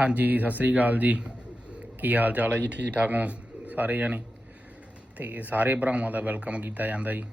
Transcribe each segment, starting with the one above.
ਹਾਂਜੀ, ਸਤਿ ਸ੍ਰੀ ਅਕਾਲ ਜੀ। ਕੀ ਹਾਲ ਚਾਲ ਹੈ ਜੀ? ਠੀਕ ਠਾਕ ਹੋ ਸਾਰੇ ਜਣੇ? ਤੇ ਸਾਰੇ ਭਰਾਵਾਂ ਦਾ ਵੈਲਕਮ ਕੀਤਾ ਜਾਂਦਾ ਜੀ।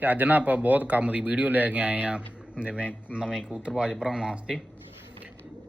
ਤੇ ਅੱਜ ਨਾ ਆਪਾਂ ਬਹੁਤ ਕੰਮ ਦੀ ਵੀਡੀਓ ਲੈ ਕੇ ਆਏ ਆ ਜਿਵੇਂ ਨਵੇਂ ਕਬੂਤਰਬਾਜ਼ ਭਰਾਵਾਂ ਵਾਸਤੇ।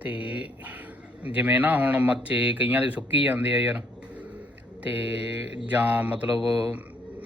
ਤੇ ਜਿਵੇਂ ਨਾ ਹੁਣ ਮੱਚੇ ਕਈਆਂ ਦੇ ਸੁੱਕੀ ਜਾਂਦੇ ਆ ਯਾਰ। ਤੇ ਜਾਂ ਮਤਲਬ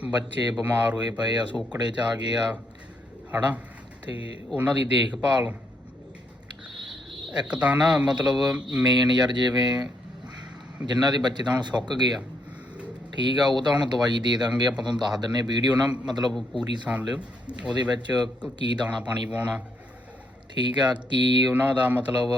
ਬੱਚੇ ਬਿਮਾਰ ਹੋਏ ਪਏ ਆ, ਸੋਕੜੇ ਚ ਆ ਗਏ ਆ, ਹਨਾ? ਤੇ ਉਹਨਾਂ ਦੀ ਦੇਖਭਾਲ ਇੱਕ ਤਾਂ ਨਾ ਮਤਲਬ ਮੇਨ ਯਾਰ ਜਿਵੇਂ ਜਿਨ੍ਹਾਂ ਦੇ ਬੱਚੇ ਤਾਂ ਹੁਣ ਸੁੱਕ ਗਏ ਆ, ਠੀਕ ਆ, ਉਹ ਤਾਂ ਹੁਣ ਦਵਾਈ ਦੇ ਦਾਂਗੇ, ਆਪਾਂ ਤੁਹਾਨੂੰ ਦੱਸ ਦਿੰਨੇ ਵੀਡੀਓ ਨਾ, ਮਤਲਬ ਪੂਰੀ ਸੁਣ ਲਿਓ। ਉਹਦੇ ਵਿੱਚ ਕੀ ਦਾਣਾ ਪਾਣੀ ਪਾਉਣਾ, ਠੀਕ ਆ, ਕੀ ਉਹਨਾਂ ਦਾ ਮਤਲਬ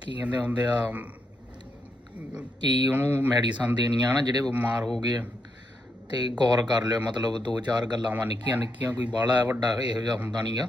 ਕੀ ਕਹਿੰਦੇ ਹੁੰਦੇ ਆ, ਕੀ ਉਹਨੂੰ ਮੈਡੀਸਨ ਦੇਣੀ ਆ ਨਾ ਜਿਹੜੇ ਬਿਮਾਰ ਹੋ ਗਏ ਆ। ਤੇ ਗੌਰ ਕਰ ਲਿਓ, ਮਤਲਬ ਦੋ ਚਾਰ ਗੱਲਾਂ ਵਾ ਨਿੱਕੀਆਂ ਨਿੱਕੀਆਂ ਕੋਈ ਬਾਹਲਾ ਵੱਡਾ ਇਹੋ ਜਿਹਾ ਹੁੰਦਾ ਨਹੀਂਗਾ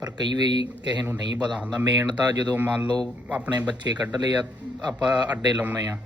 ਪਰ ਕਈ ਵਾਰੀ ਕਿਸੇ ਨੂੰ ਨਹੀਂ ਪਤਾ ਹੁੰਦਾ। ਮੇਨ ਤਾਂ ਜਦੋਂ ਮੰਨ ਲਓ ਆਪਣੇ ਬੱਚੇ ਕੱਢ ਲਏ ਆ, ਆਪਾਂ ਅੱਡੇ ਲਾਉਣੇ ਆ,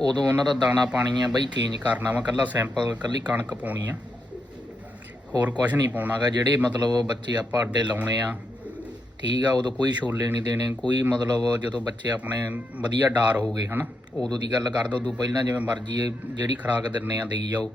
ਉਦੋਂ ਉਹਨਾਂ ਦਾ ਦਾਣਾ ਪਾਣੀ ਆ ਬਈ ਚੇਂਜ ਕਰਨਾ ਵਾ ਕੱਲਾ ਸੈਂਪਲ ਕੱਲੀ ਕਣਕ ਪਾਉਣੀ ਆ। ਹੋਰ ਕੁਝ ਨਹੀਂ ਪਾਉਣਾਗਾ ਜਿਹੜੇ ਮਤਲਬ ਬੱਚੇ ਆਪਾਂ ਅੱਡੇ ਲਾਉਣੇ ਆ, ਠੀਕ ਆ, ਉਦੋਂ ਕੋਈ ਛੋਲੇ ਨਹੀਂ ਦੇਣੇ, ਕੋਈ ਮਤਲਬ ਜਦੋਂ ਬੱਚੇ ਆਪਣੇ ਵਧੀਆ ਡਾਰ ਹੋ ਗਏ, ਹਨਾ, ਉਦੋਂ ਦੀ ਗੱਲ ਕਰਦਾ ਉਦੋਂ ਪਹਿਲਾਂ ਜਿਵੇਂ ਮਰਜ਼ੀ ਜਿਹੜੀ ਖੁਰਾਕ ਦਿੰਨੇ ਆ, ਦੇਈ ਜਾਓ,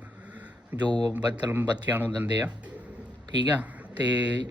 ਜੋ ਮਤਲਬ ਬੱਚਿਆਂ ਨੂੰ ਦਿੰਦੇ ਆ, ਠੀਕ ਆ, ਤੇ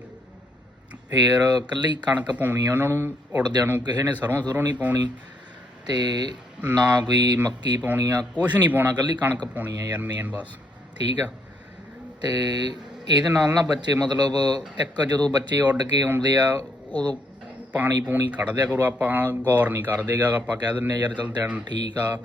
ਫਿਰ ਕੱਲੀ ਕਣਕ ਪਾਉਣੀ ਆ ਉਹਨਾਂ ਨੂੰ, ਉੜਦਿਆਂ ਨੂੰ ਕਿਸੇ ਨੇ ਸਰੋਂ ਸਰੋਂ ਨਹੀਂ ਪਾਉਣੀ ਤੇ ਨਾ ਕੋਈ ਮੱਕੀ ਪਾਉਣੀ ਆ ਕੁਝ ਨਹੀਂ ਪਾਉਣਾ ਕੱਲੀ ਕਣਕ ਪਾਉਣੀ ਆ ਯਾਰ ਮੇਨ ਬਸ, ਠੀਕ ਆ। ਤੇ ਇਹਦੇ ਨਾਲ ਨਾ ਬੱਚੇ ਮਤਲਬ ਇੱਕ ਜਦੋਂ ਬੱਚੇ ਉੱਡ ਕੇ ਆਉਂਦੇ ਆ, ਉਦੋਂ ਪਾਣੀ ਪੂਣੀ ਕੱਢਦਿਆ ਕਰੋ ਆਪਾਂ, ਗੌਰ ਨਹੀਂ ਕਰਦੇਗਾ ਆਪਾਂ ਕਹਿ ਦਿੰਨੇ ਆ ਯਾਰ ਚਲ ਦਿਨ ਠੀਕ ਆ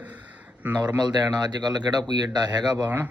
ਨਾਰਮਲ ਦਿਨ ਆ ਅੱਜ ਕੱਲ ਕਿਹੜਾ ਕੋਈ ਐਡਾ ਹੈਗਾ ਵਾ, ਹਨਾ।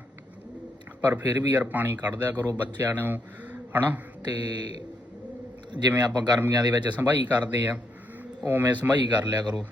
ਪਰ ਫਿਰ ਵੀ ਯਾਰ ਪਾਣੀ ਕੱਢਦਿਆ ਕਰੋ ਬੱਚਿਆਂ ਨੂੰ, ਹਨਾ। ਤੇ ਜਿਵੇਂ ਆਪਾਂ ਗਰਮੀਆਂ ਦੇ ਵਿੱਚ ਸੰਭਾਈ ਕਰਦੇ ਆ, ਉਵੇਂ ਸੰਭਾਈ ਕਰ ਲਿਆ ਕਰੋ।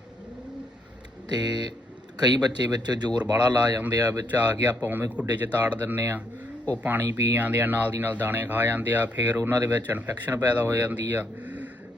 ਤੇ ਕਈ ਬੱਚੇ ਵਿੱਚ ਜ਼ੋਰ ਬਾਹਲਾ ਲਾ ਜਾਂਦੇ ਆ, ਵਿੱਚ ਆ ਕੇ ਆਪਾਂ ਉਵੇਂ ਖੁੱਡੇ 'ਚ ਤਾੜ ਦਿੰਨੇ ਆ, ਉਹ ਪਾਣੀ ਪੀ ਜਾਂਦੇ ਆ, ਨਾਲ ਦੀ ਨਾਲ ਦਾਣੇ ਖਾ ਜਾਂਦੇ ਆ, ਫਿਰ ਉਹਨਾਂ ਦੇ ਵਿੱਚ ਇਨਫੈਕਸ਼ਨ ਪੈਦਾ ਹੋ ਜਾਂਦੀ ਆ।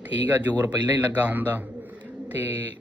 ਠੀਕ ਆ, ਜ਼ੋਰ ਪਹਿਲਾਂ ਹੀ ਲੱਗਾ ਹੁੰਦਾ। ਤੇ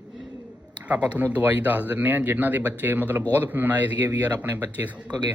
ਆਪਾਂ ਤੁਹਾਨੂੰ ਦਵਾਈ ਦੱਸ ਦਿੰਨੇ ਆ, ਜਿਨ੍ਹਾਂ ਦੇ ਬੱਚੇ ਮਤਲਬ ਬਹੁਤ ਫੋਨ ਆਏ ਸੀਗੇ ਵੀ ਯਾਰ ਆਪਣੇ ਬੱਚੇ ਸੁੱਕ ਗਏ।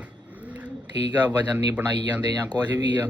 ਠੀਕ ਆ, ਵਜਨ ਨਹੀਂ ਬਣਾਈ ਜਾਂਦੇ ਜਾਂ ਕੁਝ ਵੀ ਆ।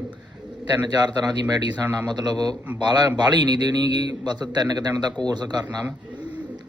ਤਿੰਨ ਚਾਰ ਤਰ੍ਹਾਂ ਦੀ ਮੈਡੀਸਨ ਆ, ਮਤਲਬ ਬਾਹਲਾ ਬਾਹਲੀ ਨਹੀਂ ਦੇਣੀਗੀ ਬਸ ਤਿੰਨ ਕੁ ਦਿਨ ਦਾ ਕੋਰਸ ਕਰਨਾ ਵਾ।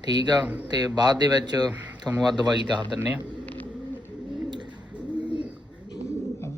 ਠੀਕ ਆ, ਤੇ ਬਾਅਦ ਦੇ ਵਿੱਚ ਤੁਹਾਨੂੰ ਆ ਦਵਾਈ ਦੱਸ ਦਿੰਨੇ ਆ।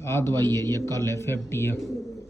ਆ ਦਵਾਈ ਹੈ ਜੀ, ਇੱਕ ਆ ਲੈਫ50 ਆ।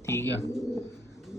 ਠੀਕ ਆ,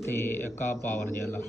ਤੇ ਇੱਕ ਆ ਪਾਵਰ ਜੈਲ ਆ।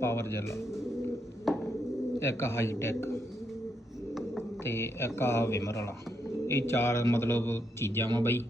ਪਾਵਰ ਜੈਲ ਇੱਕ ਹਾਈ ਟੈਕ ਤੇ ਇੱਕ ਆ ਵਿਮਰ ਵਾਲਾ ਇਹ ਚਾਰ ਮਤਲਬ ਚੀਜ਼ਾਂ ਵਾ ਬਾਈ।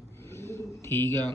ਠੀਕ ਆ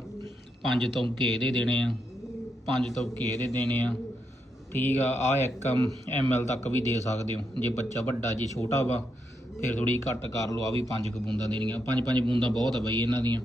ਪੰਜ ਤੌਕੇ ਇਹਦੇ ਦੇਣੇ ਆ। ਪੰਜ ਤੌਕੇ ਇਹਦੇ ਦੇਣੇ ਆ। ਠੀਕ ਆ ਆ 1 ਐਮਐਲ ਤੱਕ ਵੀ ਦੇ ਸਕਦੇ ਹੋ। ਜੇ ਬੱਚਾ ਵੱਡਾ ਜੇ, ਛੋਟਾ ਵਾ, ਫਿਰ ਥੋੜੀ ਘੱਟ ਕਰ ਲਓ। ਆ ਵੀ ਪੰਜ ਕੁ ਬੂੰਦਾਂ ਦੇਣੀਆਂ। ਪੰਜ ਪੰਜ ਬੂੰਦਾਂ ਬਹੁਤ ਆ ਬਾਈ ਇਹਨਾਂ ਦੀਆਂ।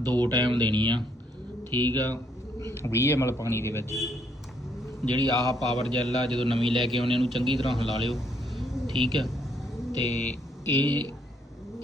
ਦੋ ਟਾਈਮ ਦੇਣੀ ਆ। ਠੀਕ ਆ 20 ਐਮਐਲ ਪਾਣੀ ਦੇ ਵਿੱਚ। ਜਿਹੜੀ ਆਹ ਪਾਵਰ ਜੈਲ ਆ, ਜਦੋਂ ਨਵੀਂ ਲੈ ਕੇ ਆਉਣੇ ਇਹਨੂੰ ਚੰਗੀ ਤਰ੍ਹਾਂ ਹਿਲਾ ਲਿਓ। ਠੀਕ ਆ, ਤੇ ਇਹ,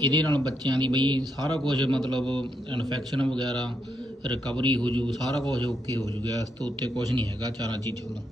ਇਹਦੇ ਨਾਲ ਬੱਚਿਆਂ ਦੀ ਬਈ ਸਾਰਾ ਕੁਝ ਮਤਲਬ ਇਨਫੈਕਸ਼ਨ ਵਗੈਰਾ ਰਿਕਵਰੀ ਹੋ ਜੂ ਸਾਰਾ ਕੁਝ ਓਕੇ ਹੋ ਜੂਗਾ ਇਸ ਤੋਂ ਉੱਤੇ ਕੁਝ ਨਹੀਂ ਹੈਗਾ ਚਾਰਾਂ ਚੀਜ਼ਾਂ ਦਾ।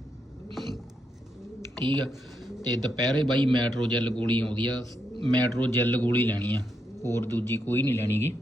ਠੀਕ ਆ? ਤੇ ਦੁਪਹਿਰੇ ਬਾਈ ਮੈਟਰੋ ਜੈਲ ਗੋਲੀ ਆਉਂਦੀ ਆ ਮੈਟਰੋ ਜੈਲ ਗੋਲੀ ਲੈਣੀ ਆ, ਹੋਰ ਦੂਜੀ ਕੋਈ ਨਹੀਂ ਲੈਣੀਗੀ।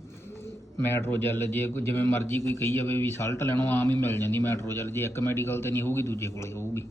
ਮੈਟਰੋ ਜੈਲ ਜੇ ਕੋਈ, ਜਿਵੇਂ ਮਰਜ਼ੀ ਕੋਈ ਕਹੀ ਜਾਵੇ ਵੀ ਸਾਲਟ ਲੈਣਾ ਆਮ ਹੀ ਮਿਲ ਜਾਂਦੀ ਮੈਟਰੋ ਜੈਲ ਜੇ ਇੱਕ ਮੈਡੀਕਲ ਤੇ ਨਹੀਂ ਹੋਊਗੀ, ਦੂਜੇ ਕੋਲੇ ਹੋਊਗੀ।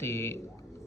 ਤੇ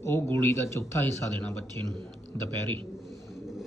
ਉਹ ਗੋਲੀ ਦਾ ਚੌਥਾ ਹਿੱਸਾ ਦੇਣਾ ਬੱਚੇ ਨੂੰ, ਦੁਪਹਿਰੇ।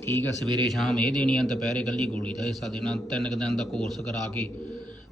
ਠੀਕ ਆ? ਸਵੇਰੇ ਸ਼ਾਮ ਇਹ ਦੇਣੀ ਆ, ਦੁਪਹਿਰੇ ਕੱਲੀ ਗੋਲੀ ਦਾ ਹਿੱਸਾ ਦੇਣਾ, ਤਿੰਨ ਕੁ ਦਿਨ ਦਾ ਕੋਰਸ ਕਰਾ ਕੇ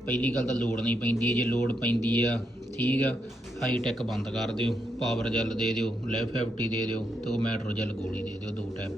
ਪਹਿਲੀ ਗੱਲ ਤਾਂ ਲੋੜ ਨਹੀਂ ਪੈਂਦੀ ਜੇ ਲੋੜ ਪੈਂਦੀ ਆ, ਠੀਕ ਆ ਹਾਈ ਟੈਕ ਬੰਦ ਕਰ ਦਿਓ ਪਾਵਰ ਜੈਲ ਦੇ ਦਿਓ ਲੈਫ 50 ਦੇ ਦਿਓ, ਤੇ ਉਹ ਮੈਟਰੋ ਜੈਲ ਗੋਲੀ ਦੇ ਦਿਓ ਦੋ ਟਾਈਮ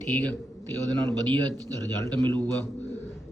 ਠੀਕ ਆ, ਤੇ ਉਹਦੇ ਨਾਲ ਵਧੀਆ ਰਿਜ਼ਲਟ ਮਿਲੂਗਾ,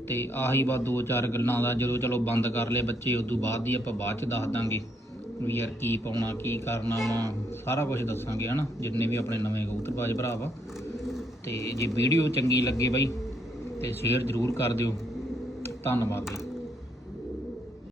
ਤੇ ਆਹੀ ਬਾ ਦੋ ਚਾਰ ਗੱਲਾਂ ਦਾ, ਜਦੋਂ ਚਲੋ ਬੰਦ ਕਰ ਲਏ ਬੱਚੇ, ਉਦੋਂ ਬਾਅਦ ਦੀ ਆਪਾਂ ਬਾਅਦ ਚ ਦੱਸ ਦਾਂਗੇ, ਵੀ ਯਾਰ ਕੀ ਪਾਉਣਾ, ਕੀ ਕਰਨਾ ਵਾ, ਸਾਰਾ ਕੁਝ ਦੱਸਾਂਗੇ, ਹਨਾ, ਜਿੰਨੇ ਵੀ ਆਪਣੇ ਨਵੇਂ ਕਬੂਤਰਬਾਜ਼ ਭਰਾ ਵਾ, ਤੇ ਜੇ ਵੀਡੀਓ ਚੰਗੀ ਲੱਗੇ ਬਾਈ, ਤੇ ਸ਼ੇਅਰ ਜ਼ਰੂਰ ਕਰ ਦਿਓ, ਧੰਨਵਾਦ ਜੀ।